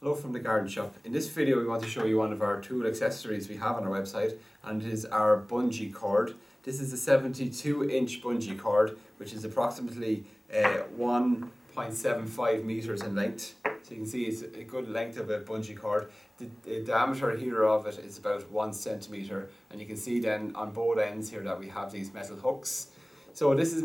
Hello from the garden shop. In this video we want to show you one of our tool accessories we have on our website and it is our bungee cord. This is a 72 inch bungee cord which is approximately uh, 1.75 meters in length. So you can see it's a good length of a bungee cord. The, the diameter here of it is about one centimeter and you can see then on both ends here that we have these metal hooks. So this is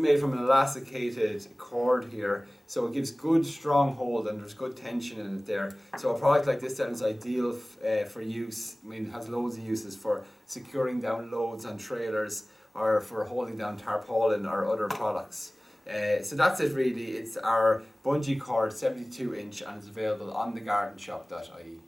made from an elasticated cord here, so it gives good strong hold and there's good tension in it there. So a product like this then is ideal uh, for use. I mean, has loads of uses for securing down loads on trailers or for holding down tarpaulin or other products. Uh, so that's it really. It's our bungee cord, 72 inch, and it's available on thegardenshop.ie.